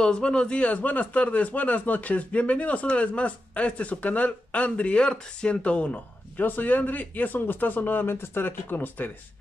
Buenos días, buenas tardes, buenas noches. Bienvenidos una vez más a este su canal Andri Art 101. Yo soy Andri y es un gustazo nuevamente estar aquí con ustedes.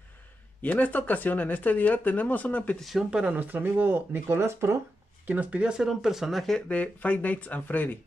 Y en esta ocasión, en este día, tenemos una petición para nuestro amigo Nicolás Pro, quien nos pidió hacer un personaje de Five Nights and Freddy.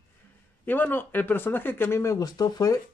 Y bueno, el personaje que a mí me gustó fue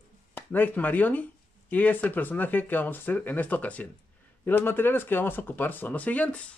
Night Marioni y es el personaje que vamos a hacer en esta ocasión. Y los materiales que vamos a ocupar son los siguientes.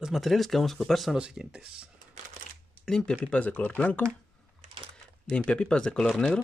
Los materiales que vamos a ocupar son los siguientes. Limpia pipas de color blanco. Limpia pipas de color negro.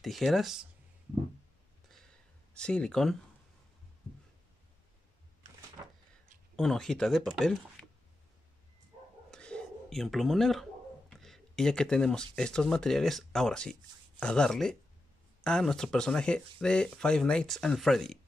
Tijeras. Silicón. Una hojita de papel. Y un plomo negro. Y ya que tenemos estos materiales, ahora sí, a darle a nuestro personaje de Five Nights and Freddy.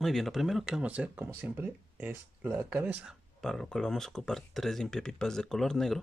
Muy bien, lo primero que vamos a hacer, como siempre, es la cabeza, para lo cual vamos a ocupar tres limpiapipas de color negro,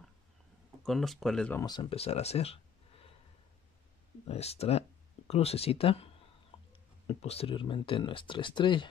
con los cuales vamos a empezar a hacer nuestra crucecita y posteriormente nuestra estrella.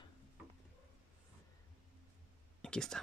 Aquí está.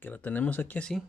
que la tenemos aquí así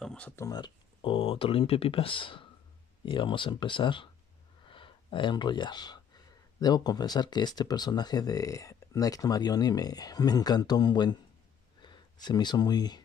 vamos a tomar otro limpio pipas y vamos a empezar a enrollar. Debo confesar que este personaje de Night Marioni me, me encantó un buen. Se me hizo muy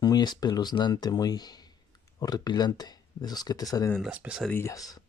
muy espeluznante muy horripilante de esos que te salen en las pesadillas.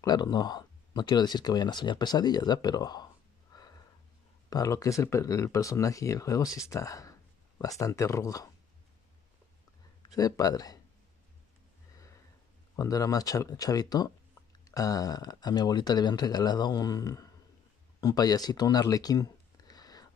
Claro no no quiero decir que vayan a soñar pesadillas ¿verdad? pero para lo que es el, el personaje y el juego sí está bastante rudo se ve padre. Cuando era más chavito, a, mi abuelita le habían regalado un, un payasito, un arlequín.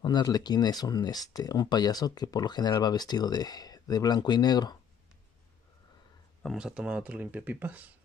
Un arlequín es un, este, un payaso que por lo general va vestido de, de blanco y negro. Vamos a tomar otro limpiapipas.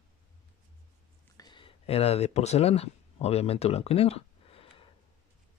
Era de porcelana, obviamente blanco y negro.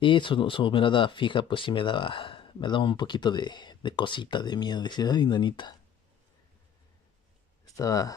Y su, su, mirada fija, pues sí me daba, me daba un poquito de, de cosita, de miedo. Decía, ay, nanita. Estaba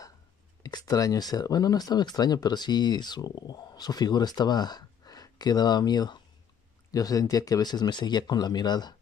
extraño ese. Bueno, no estaba extraño, pero sí su, su figura estaba que daba miedo. Yo sentía que a veces me seguía con la mirada.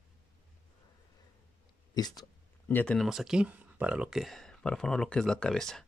Listo. Ya tenemos aquí para lo que para formar lo que es la cabeza.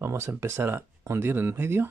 Vamos a empezar a hundir en medio.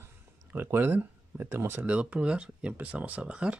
Recuerden, metemos el dedo pulgar y empezamos a bajar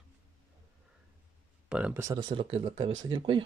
para empezar a hacer lo que es la cabeza y el cuello.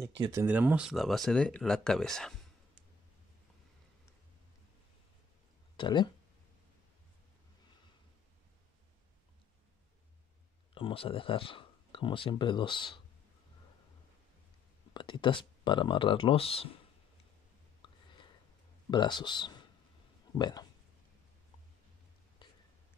Y aquí tendríamos la base de la cabeza. ¿Sale? Vamos a dejar, como siempre, dos patitas para amarrar los brazos. Bueno,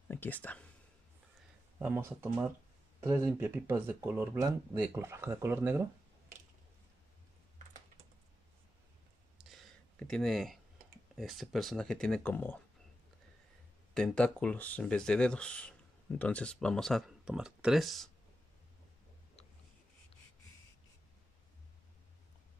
aquí está. Vamos a tomar tres limpiapipas de color blanco, de color, de color negro. Tiene este personaje tiene como tentáculos en vez de dedos. Entonces vamos a tomar tres.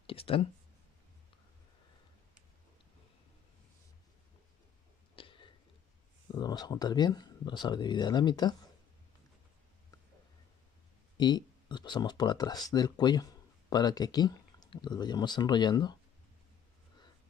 Aquí están. Los vamos a juntar bien. Los vamos a dividir a la mitad. Y los pasamos por atrás del cuello para que aquí los vayamos enrollando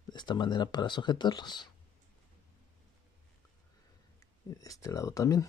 de esta manera para sujetarlos. Este lado también.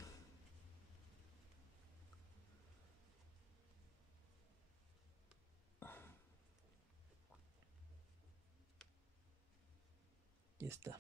Está.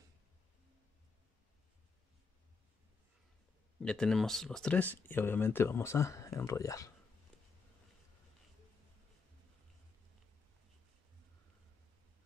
Ya tenemos los tres y obviamente vamos a enrollar.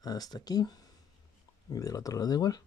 Hasta aquí y del otro lado igual.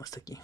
Hasta aquí.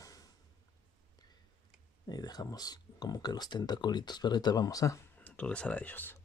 Y dejamos como que los tentacolitos pero ahorita vamos a regresar a ellos.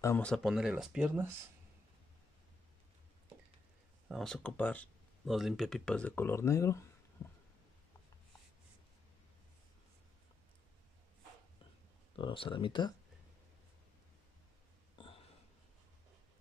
Vamos a ponerle las piernas. Vamos a ocupar dos limpiapipas de color negro. Vamos a la mitad.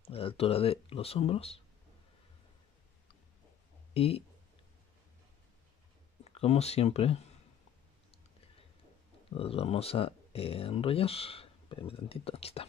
A la altura de los hombros. Y como siempre, los vamos a enrollar. Espérame tantito, aquí está.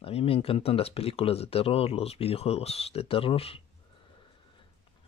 A mí me encantan las películas de terror, los videojuegos de terror.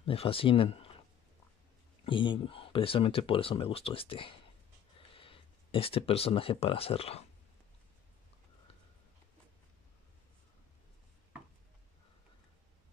Me fascinan. Y precisamente por eso me gustó este este personaje para hacerlo.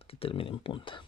Que termine en punta.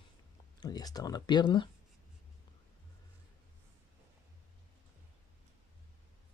Ahí está una pierna.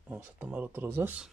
Vamos a tomar otros dos.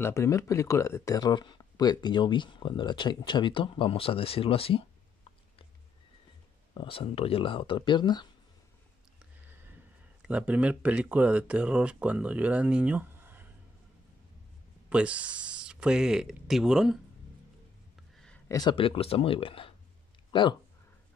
La primera película de terror que yo vi cuando era chavito, vamos a decirlo así. Vamos a enrollar la otra pierna. La primera película de terror cuando yo era niño, pues fue Tiburón. Esa película está muy buena. Claro,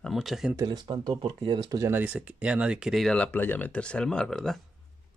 a mucha gente le espantó porque ya después ya nadie, se, ya nadie quería ir a la playa a meterse al mar, ¿verdad?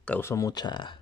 Causó mucha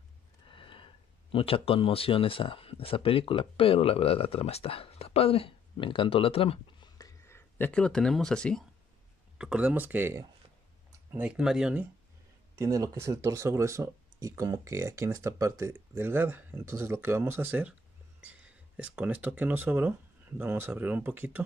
mucha conmoción esa, esa película, pero la verdad la trama está, está padre, me encantó la trama. Ya que lo tenemos así, recordemos que Nick Marioni tiene lo que es el torso grueso y como que aquí en esta parte delgada. Entonces lo que vamos a hacer es con esto que nos sobró, vamos a abrir un poquito.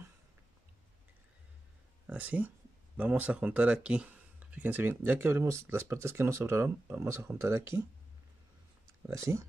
Así, vamos a juntar aquí. Fíjense bien, ya que abrimos las partes que nos sobraron, vamos a juntar aquí. Así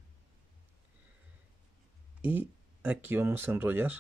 y aquí vamos a enrollar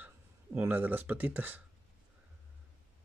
una de las patitas.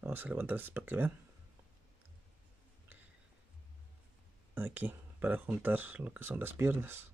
Vamos a levantar esto para que vean. Aquí para juntar lo que son las piernas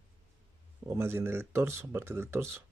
o más bien el torso parte del torso.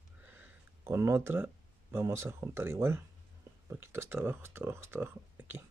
Con otra vamos a juntar igual un poquito hasta abajo hasta abajo hasta abajo aquí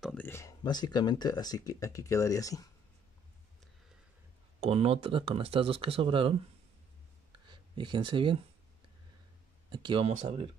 donde llegue. Básicamente así que aquí quedaría así. Con otra con estas dos que sobraron fíjense bien. Aquí vamos a abrir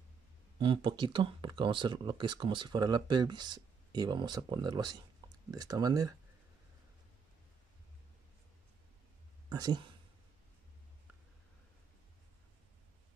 un poquito porque vamos a hacer lo que es como si fuera la pelvis y vamos a ponerlo así de esta manera. Así.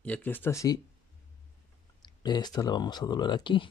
Y aquí está así. Esta la vamos a doblar aquí.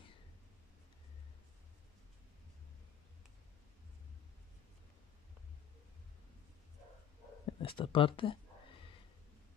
En esta parte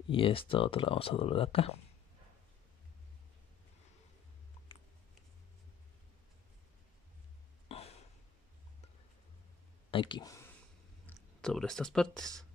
y esta otra la vamos a doblar acá. Aquí sobre estas partes.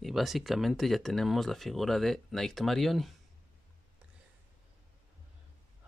Y básicamente ya tenemos la figura de Night Marioni.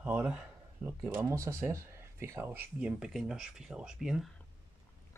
Ahora lo que vamos a hacer fijaos bien pequeños fijaos bien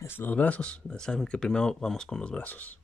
es los brazos. Saben que primero vamos con los brazos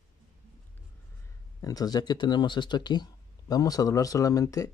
entonces ya que tenemos esto aquí vamos a doblar solamente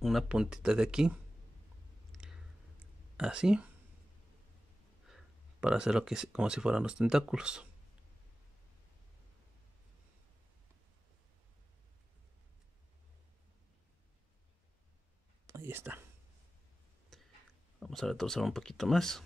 una puntita de aquí. Así. Para hacerlo que como si fueran los tentáculos. Ahí está. Vamos a retorcer un poquito más.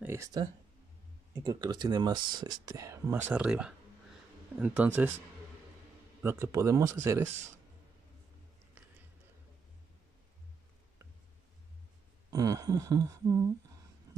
Ahí está y creo que los tiene más este más arriba. Entonces lo que podemos hacer es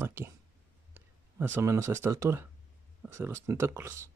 aquí. Más o menos a esta altura. Hacia los tentáculos.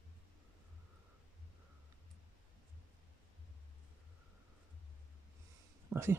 Así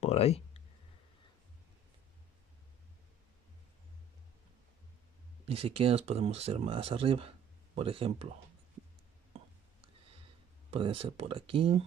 por ahí ni siquiera nos podemos hacer más arriba. Por ejemplo pueden ser por aquí.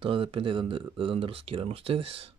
Todo depende de donde, de donde los quieran ustedes.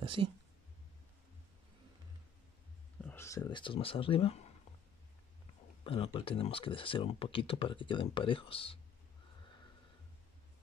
Así. Vamos a hacer estos más arriba. Para lo cual tenemos que deshacer un poquito para que queden parejos.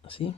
Así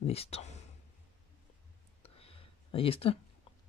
Listo. Ahí está.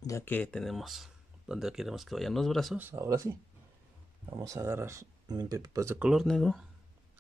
Ya que tenemos donde queremos que vayan los brazos, ahora sí. Vamos a agarrar un pipas de color negro.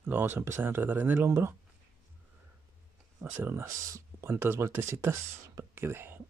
Lo vamos a empezar a enredar en el hombro. Hacer unas cuantas vueltecitas para que quede.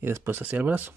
Y después hacia el brazo.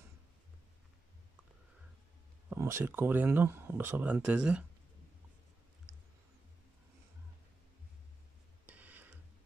Vamos a ir cubriendo los sobrantes de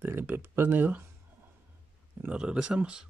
del limpiapipas negro nos regresamos.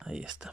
Ahí está.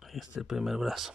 Ahí está el primer brazo.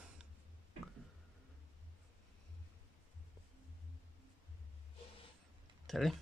¿Sale?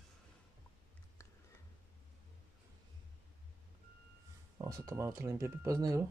Vamos a tomar otro limpiapipas negro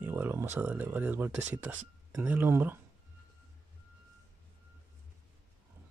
igual vamos a darle varias vueltecitas en el hombro.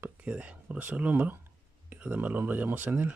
Para que quede grueso el hombro. Y lo demás lo enrollamos en el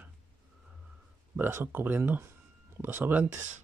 brazo cubriendo los sobrantes.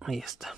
Ahí está.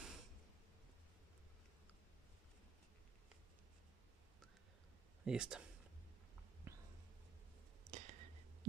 Ahí está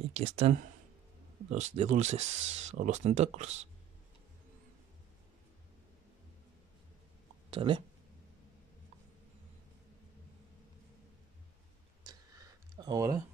y aquí están los de dulces o los tentáculos. ¿Sale? Ahora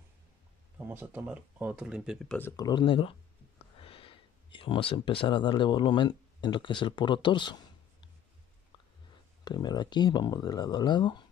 vamos a tomar otro limpiapipas de color negro y vamos a empezar a darle volumen en lo que es el puro torso. Primero aquí, vamos de lado a lado.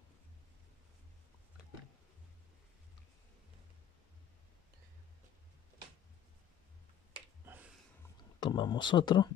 Tomamos otro.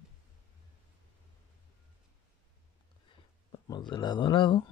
Vamos de lado a lado.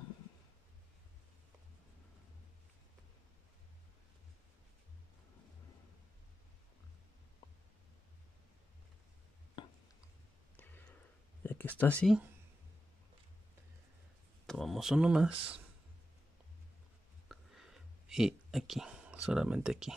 Y aquí está así tomamos uno más. Y aquí solamente aquí.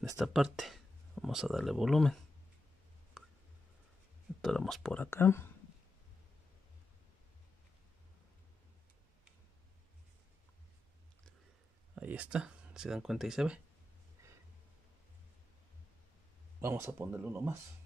En esta parte vamos a darle volumen. Atoramos por acá. Ahí está se dan cuenta y se ve. Vamos a ponerle uno más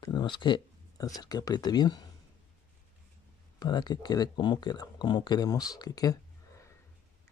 tenemos que hacer que apriete bien para que quede como, queda, como queremos que quede.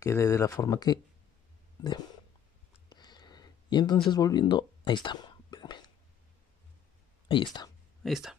Quede de la forma que de. y entonces volviendo ahí está. Ahí está ahí está.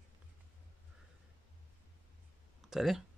¿Sale?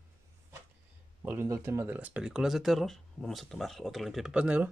Volviendo al tema de las películas de terror vamos a tomar otro limpiapipas negro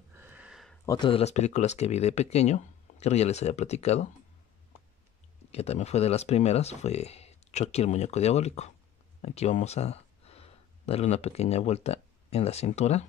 otra de las películas que vi de pequeño que ya les había platicado que también fue de las primeras, fue Chucky el muñeco diabólico. Aquí vamos a darle una pequeña vuelta en la cintura.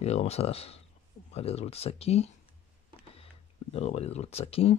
Y luego vamos a dar varias vueltas aquí. Luego varias vueltas aquí.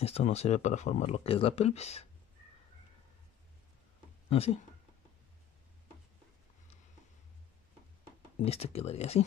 Esto nos sirve para formar lo que es la pelvis. Así. Y este quedaría así.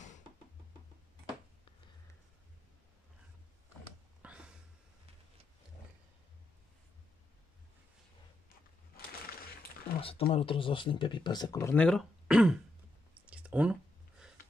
Vamos a tomar otros dos limpiapipas de color negro. Aquí está uno,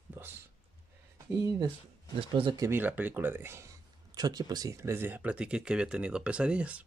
dos. Y después de que vi la película de Chucky, pues sí, les platiqué que había tenido pesadillas.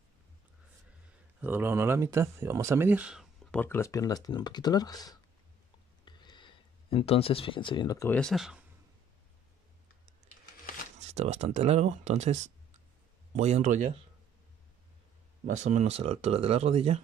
Doblamos a la mitad y vamos a medir, porque las piernas tienen un poquito largas. Entonces, fíjense bien lo que voy a hacer. Está bastante largo, entonces voy a enrollar más o menos a la altura de la rodilla.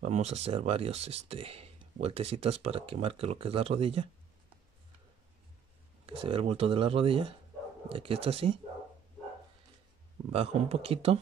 Vamos a hacer varios este vueltecitas para que marque lo que es la rodilla. Que se vea el bulto de la rodilla. Y aquí está así. Bajo un poquito.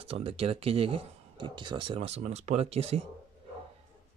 Hasta donde quiera que llegue. Que quiso hacer más o menos por aquí así.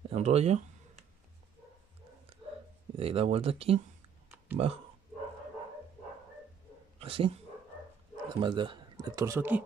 Enrollo. Y de ahí la vuelta aquí. Bajo. Así. Nada más de, de torso aquí.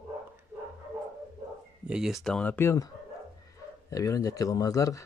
Y ahí está una pierna. Ya vieron, ya quedó más larga.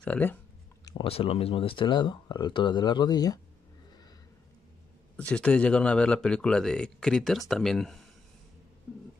¿Sale? A hacer lo mismo de este lado, a la altura de la rodilla. Si ustedes llegaron a ver la película de Critters, también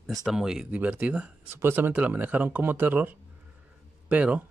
está muy divertida. Supuestamente la manejaron como terror, pero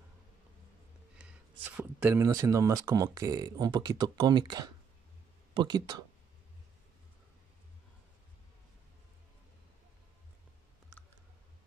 terminó siendo más como que un poquito cómica. Poquito.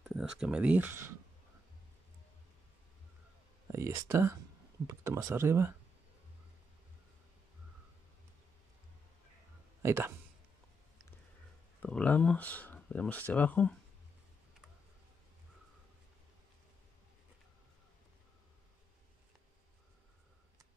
Tenemos que medir. Ahí está. Un poquito más arriba. Ahí está. Doblamos. Vemos hacia abajo.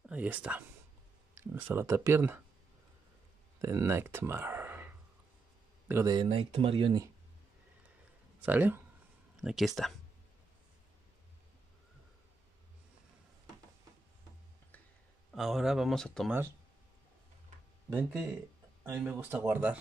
Ahí está. Está la otra pierna. De Nightmare. Digo, de Nightmare Yoni. ¿Sale? Aquí está. Ahora vamos a tomar. Ven que a mí me gusta guardar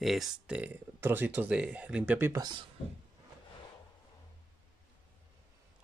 este trocitos de limpiapipas.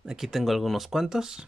Aquí tengo algunos cuantos.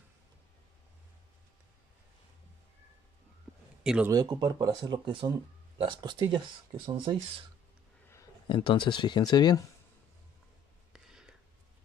Y los voy a ocupar para hacer lo que son las costillas, que son seis. Entonces fíjense bien.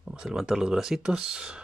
Vamos a levantar los bracitos.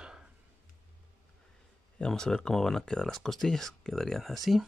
Vamos a ver cómo van a quedar las costillas. Quedarían así.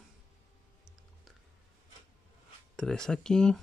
Tres aquí.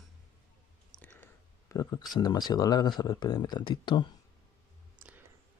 Pero creo que son demasiado largas. A ver, espérenme tantito.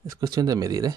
Es cuestión de medir, ¿eh?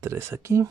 Tres aquí.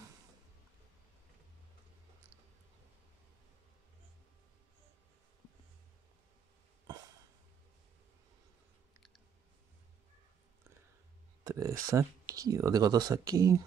Tres aquí, o digo dos aquí.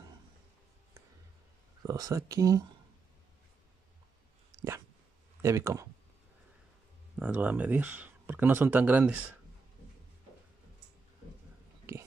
Dos aquí. Ya, ya vi cómo. Las voy a medir, porque no son tan grandes. Aquí.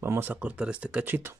Vamos a cortar este cachito.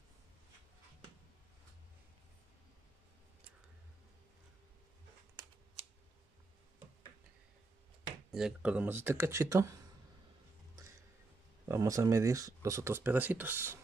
Ya cortamos este cachito. Vamos a medir los otros pedacitos.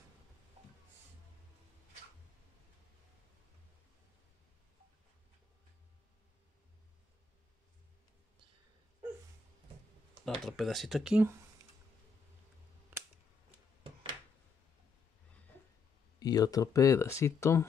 Otro pedacito aquí. Y otro pedacito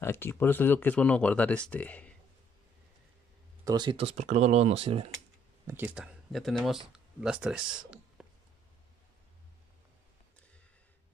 aquí. Por eso digo que es bueno guardar este trocitos porque luego, luego nos sirven. Aquí están. Ya tenemos las tres.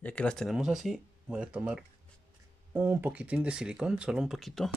Ya que las tenemos así, voy a tomar un poquitín de silicón, solo un poquito.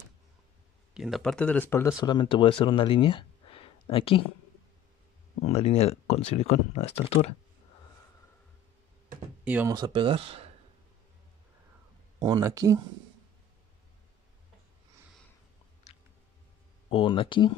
Y en la parte de la espalda solamente voy a hacer una línea aquí. Una línea con silicón a esta altura. Y vamos a pegar una aquí. Una aquí.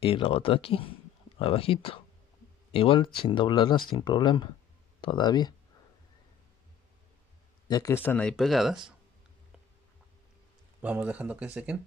Y la otra aquí, abajito. Igual sin doblarlas sin problema todavía. Ya que están ahí pegadas, vamos dejando que sequen.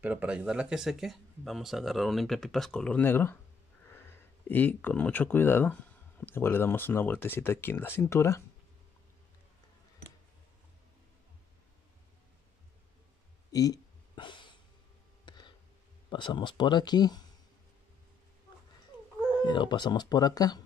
Pero para ayudarla a que seque, vamos a agarrar un limpiapipas color negro. Y con mucho cuidado, igual le damos una vueltecita aquí en la cintura. Y pasamos por aquí. y luego pasamos por acá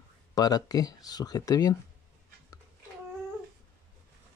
para que sujete bien.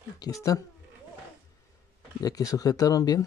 Aquí están ya que sujetaron bien.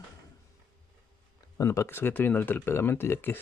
Bueno para que sujete bien ahorita el pegamento ya que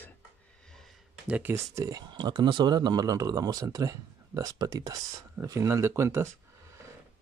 ya que este aunque no sobra nada más lo enredamos entre las patitas. Al final de cuentas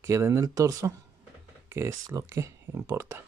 queda en el torso que es lo que importa.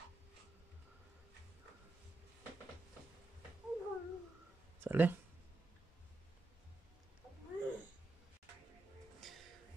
Sale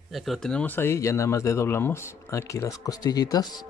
Ya que lo tenemos ahí, ya nada más le doblamos aquí las costillitas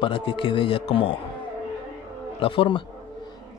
para que quede ya como la forma.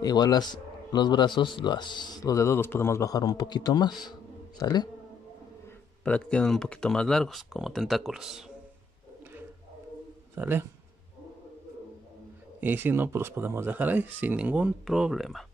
Igual las, los brazos, los dedos los podemos bajar un poquito más, ¿sale? Para que queden un poquito más largos, como tentáculos. ¿Sale? Y si no, pues los podemos dejar ahí sin ningún problema.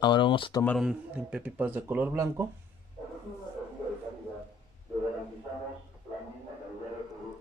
Ahora vamos a tomar un limpiapipas de color blanco.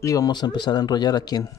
Y vamos a empezar a enrollar aquí en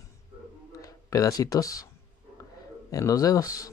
pedacitos en los dedos.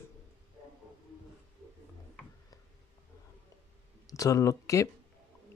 Solo que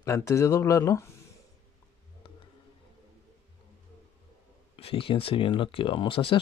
antes de doblarlo, fíjense bien lo que vamos a hacer.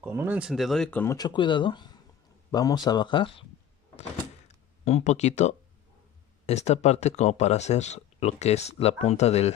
Con un encendedor y con mucho cuidado vamos a bajar un poquito esta parte como para hacer lo que es la punta del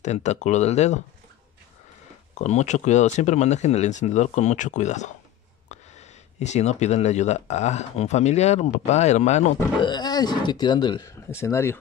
tentáculo del dedo. Con mucho cuidado siempre manejen el encendedor con mucho cuidado. Y si no pídanle ayuda a un familiar un papá hermano Ay, estoy tirando el escenario.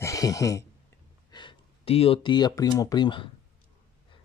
Tío tía primo prima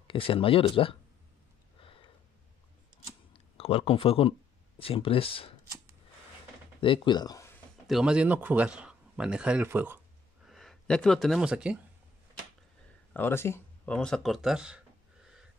que sean mayores ¿verdad? Jugar con fuego siempre es de cuidado. Digo, más bien no jugar, manejar el fuego. Ya que lo tenemos aquí, ahora sí, vamos a cortar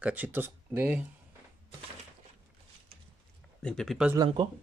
cachitos de limpiapipas blanco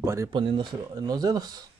para ir poniéndoselo en los dedos.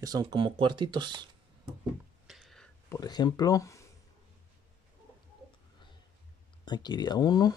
Que son como cuartitos. Por ejemplo, Aquí iría uno.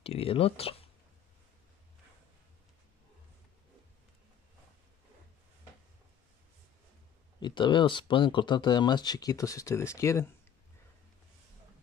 Aquí iría el otro. Y todavía los pueden cortar todavía más chiquitos si ustedes quieren.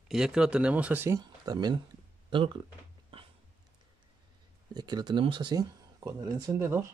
Y ya que lo tenemos así, también ya que lo tenemos así, con el encendedor,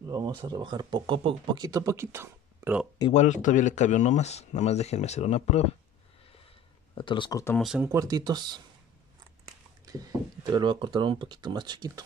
lo vamos a rebajar poco a poco, poquito a poquito. Pero igual todavía le cabe uno más. Nada más déjenme hacer una prueba. Ahorita los cortamos en cuartitos. Todavía lo voy a cortar un poquito más chiquito.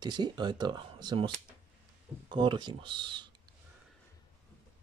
Sí, sí, ahorita hacemos, corregimos.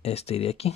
Este iría aquí.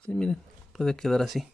Sí, miren, puede quedar así.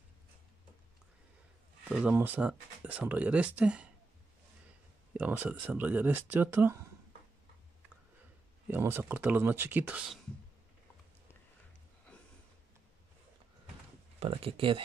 Entonces vamos a desarrollar este. Y vamos a desarrollar este otro. Y vamos a cortar los más chiquitos. Para que quede.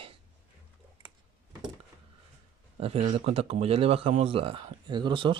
Al final de cuentas, como ya le bajamos la, el grosor,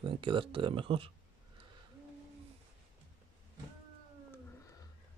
pueden quedar todavía mejor.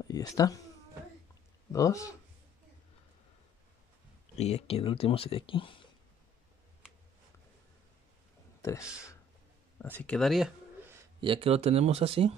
Ahí está. Dos. Y aquí el último sería aquí. 3. Así quedaría. ya que lo tenemos así,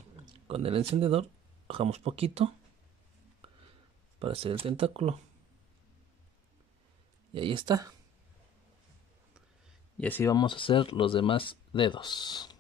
con el encendedor, bajamos poquito para hacer el tentáculo. Y ahí está. Y así vamos a hacer los demás dedos.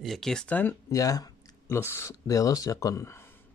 Y aquí están ya los dedos ya con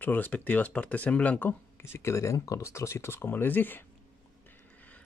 sus respectivas partes en blanco que se quedarían con los trocitos como les dije.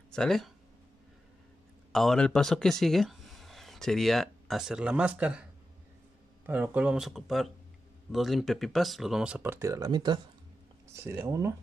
¿Sale? Ahora el paso que sigue sería hacer la máscara. Para lo cual vamos a ocupar dos limpiapipas, los vamos a partir a la mitad. Sería uno.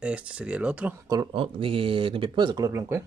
Este sería el otro. Oh, limpiapipas de color blanco, ¿eh?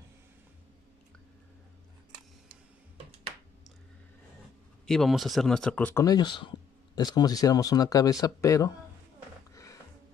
y vamos a hacer nuestra cruz con ellos. Es como si hiciéramos una cabeza, pero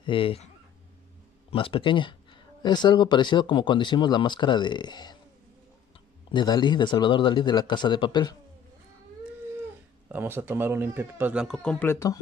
eh, más pequeña. Es algo parecido como cuando hicimos la máscara de, de Dalí, de Salvador Dalí, de la casa de papel. Vamos a tomar un limpiapipas blanco completo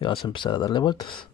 y vamos a empezar a darle vueltas.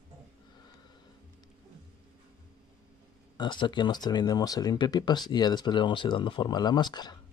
Hasta que nos terminemos el limpiapipas y ya después le vamos a ir dando forma a la máscara.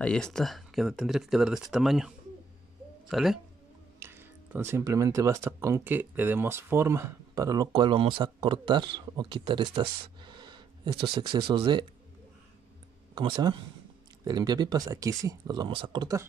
Ahí está, que tendría que quedar de este tamaño. ¿Sale? Entonces simplemente basta con que le demos forma, para lo cual vamos a cortar o quitar estas estos excesos de ¿cómo se llama? De limpiapipas. Aquí sí, los vamos a cortar.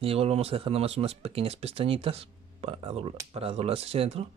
Y igual vamos a dejar nomás unas pequeñas pestañitas para, para doblarse hacia adentro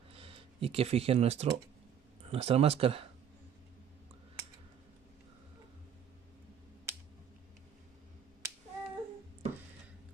y que fije nuestro, nuestra máscara.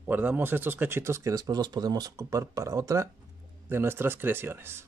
Guardamos estos cachitos que después los podemos ocupar para otra de nuestras creaciones.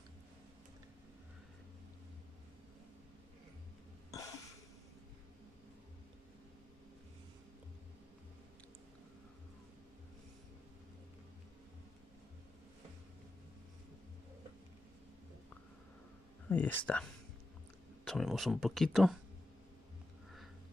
Ahí está. Tomemos un poquito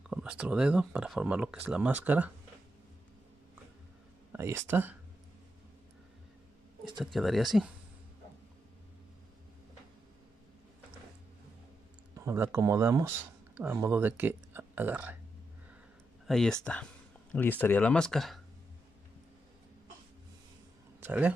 con nuestro dedo para formar lo que es la máscara. Ahí está. Esta quedaría así. Nos la acomodamos a modo de que agarre. Ahí está. Ahí estaría la máscara. ¿Sale?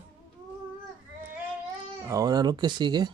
Ahora lo que sigue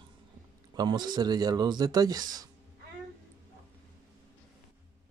vamos a hacer ya los detalles.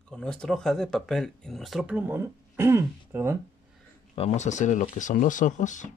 Con nuestra hoja de papel y nuestro plumón, perdón, vamos a hacer lo que son los ojos.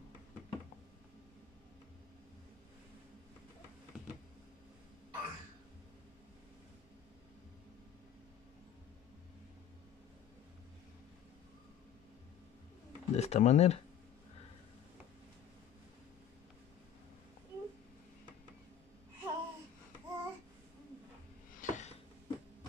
De esta manera.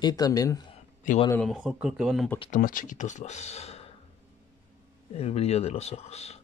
Y también, igual a lo mejor creo que van un poquito más chiquitos los... El brillo de los ojos.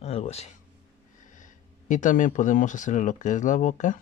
Algo así. Y también podemos hacerle lo que es la boca.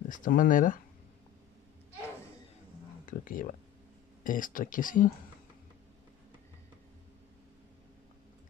De esta manera. Creo que lleva esto aquí así.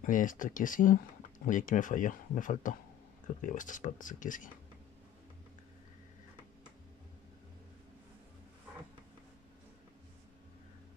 Esto aquí así. Uy, aquí me falló, me faltó. Creo que llevo estas partes aquí así.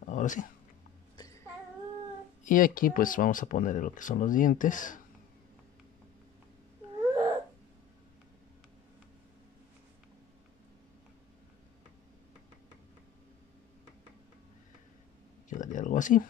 Ahora sí. Y aquí pues vamos a poner lo que son los dientes. Quedaría algo así.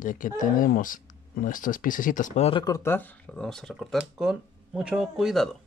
Ya que tenemos nuestras piececitas para recortar, las vamos a recortar con mucho cuidado.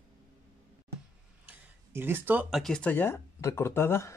Y listo, aquí está ya recortada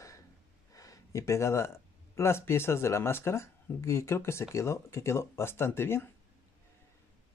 y pegada las piezas de la máscara y creo que se quedó que quedó bastante bien.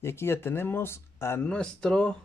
Y aquí ya tenemos a nuestro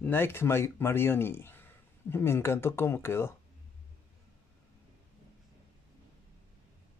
Night Marioni. Me encantó cómo quedó.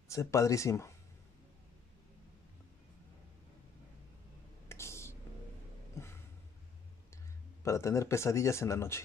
Se padrísimo. Para tener pesadillas en la noche.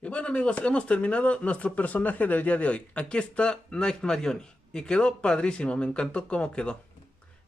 Y bueno amigos, hemos terminado nuestro personaje del día de hoy. Aquí está Night Marioni. Y quedó padrísimo, me encantó cómo quedó.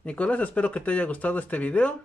Nicolás, espero que te haya gustado este video.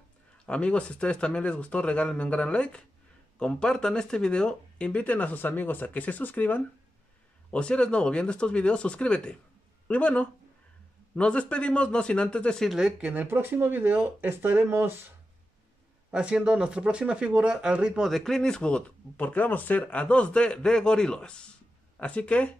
Amigos, si a ustedes también les gustó, regálenme un gran like. Compartan este video, inviten a sus amigos a que se suscriban. O si eres nuevo viendo estos videos, suscríbete. Y bueno, Nos despedimos, no sin antes decirle que en el próximo video estaremos haciendo nuestra próxima figura al ritmo de Clint Eastwood, porque vamos a hacer a 2D de gorilas. Así que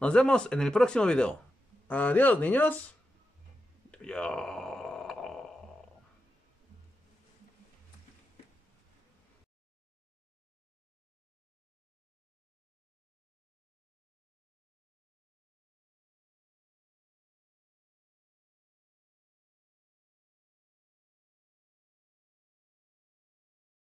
nos vemos en el próximo video. Adiós, niños.